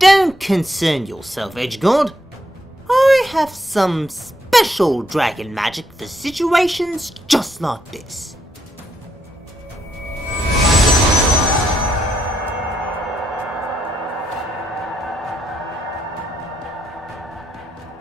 Don't concern yourself, Edgeguard. I have some special dragon magic for situations just like this.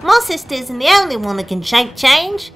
My sister isn't the only one that can shape change.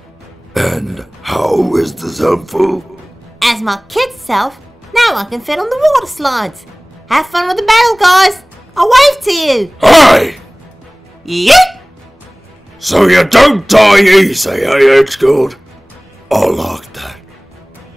And how is this helpful? As my kid self, now I can fit on the water slides. Have fun with the battle, guys. I'll wave to you. Hi! Yep! So you don't die easy, eh, Edgeguard? I like that.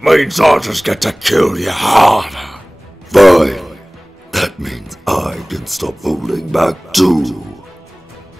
Means I just get to kill you harder. Fine. That means I can stop holding back too.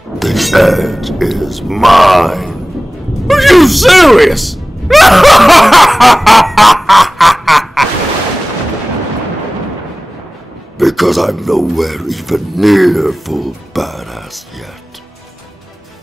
The edge is mine. Are you serious? because I'm nowhere even near full badass yet.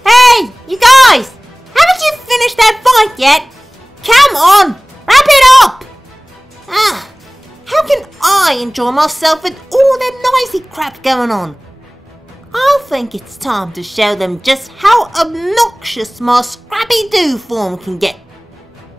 Hey, you guys! Haven't you finished that fight yet? Come on, wrap it up! Ah, how can I enjoy myself with all that noisy crap going on? I think it's time to show them just how obnoxious my Scrappy Doo form can get.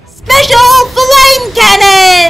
Special Flame Cannon!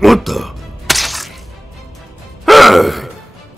What the? Hey!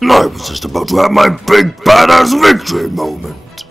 I was just about to have my big badass victory moment.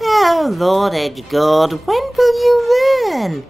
Oh, Lord Edgeguard, when will you learn?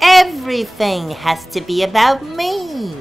Everything has to be about me.